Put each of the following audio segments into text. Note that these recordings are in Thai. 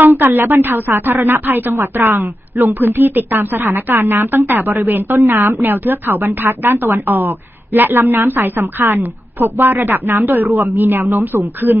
ป้องกันและบรรเทาสาธารณภัยจังหวัดตรัง ลงพื้นที่ติดตามสถานการณ์น้ำตั้งแต่บริเวณต้นน้ำแนวเทือกเขาบรรทัดด้านตะวันออก และลำน้ำสายสำคัญ พบว่าระดับน้ำโดยรวมมีแนวโน้มสูงขึ้น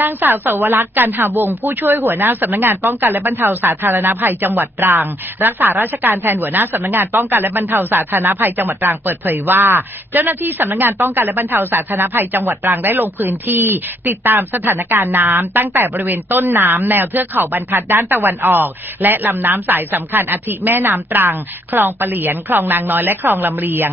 นางสาวสวรักษ์กันหาวงผู้ช่วยหัวหน้าสำนักงานป้องกันและบรรเทาสาธารณภัยจังหวัดตรัง รักษาราชการแทนหัวหน้าสำนักงานป้องกันและบรรเทาสาธารณภัยจังหวัดตรังเปิดเผยว่า เจ้าหน้าที่สำนักงานป้องกันและบรรเทาสาธารณภัยจังหวัดตรังได้ลงพื้นที่ ติดตามสถานการณ์น้ำตั้งแต่บริเวณต้นน้ำแนวเทือกเขาบรรทัดด้านตะวันออก และลำน้ำสายสำคัญอาทิแม่น้ำตรัง คลองปะเหลียนคลองนางน้อยและคลองลำเลียง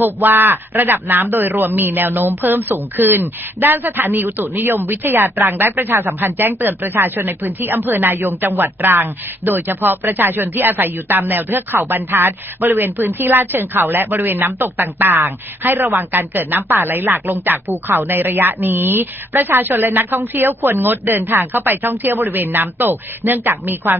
พบว่าระดับน้ำโดยรวมมีแนวโน้มเพิ่มสูงขึ้น ด้านสถานีอุตุนิยมวิทยาตรังได้ประชาสัมพันธ์แจ้งเตือนประชาชนในพื้นที่อำเภอนายงจังหวัดตรัง โดยเฉพาะประชาชนที่อาศัยอยู่ตามแนวเทือกเขาบรรทัด บริเวณพื้นที่ลาดเชิงเขาและบริเวณน้ำตกต่างๆ ให้ระวังการเกิดน้ำป่าไหลหลากลงจากภูเขาในระยะนี้ ประชาชนและนักท่องเที่ยวควรงดเดินทางเข้าไปท่องเที่ยวบริเวณน้ำตก เนื่องจากมีความ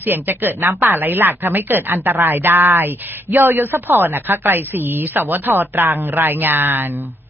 เสี่ยงจะเกิดน้ำป่าไหลหลากทำให้เกิดอันตรายได้ โยยศพรนะคะไกรศรีสวทตรังรายงาน